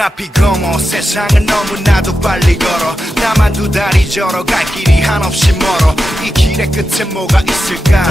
앞이 검어. 세상은 너무나도 빨리 걸어. 나만 두 다리 절어. 갈 길이 한없이 멀어. 이 길의 끝에 뭐가 있을까?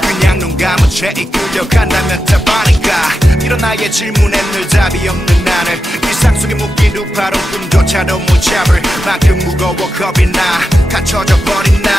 그냥 눈 감은 채 이끌려간다면 답아닌가 이런 나의 질문에 늘 답이 없는 나를. 일상 속에 묶인 두 파른 꿈조차도 못 잡을. 만큼 무거워 겁이 나. 갇혀져 버린 나.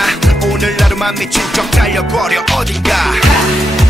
오늘 하루만 미친 척 달려버려. 어딘가.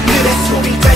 그래 소리 날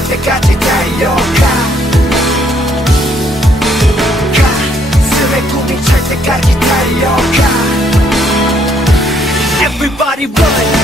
body, run.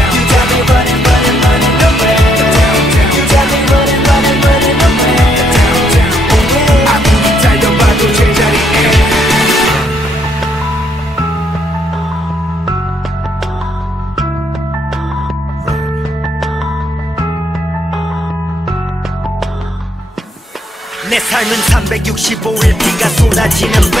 내 삶은 365일 비가 쏟아지는 밤.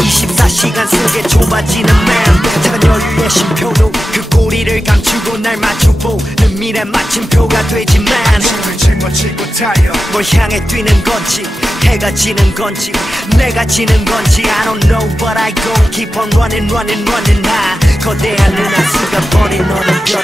24시간 속에 좁아지는 맘. 작은 여유의 쉼표로 그 꼬리를 감추고 날 마주보는 미래 마침표가 되지만 숨을 짊어지고 타요 뭘 향해 뛰는 건지 해가 지는 건지 내가 지는 건지 I don't know but I go. Keep on running running running ha. 거대한 은하수가 버린 어느 벽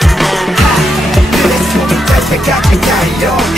눈에 속이 될 때까지 달려.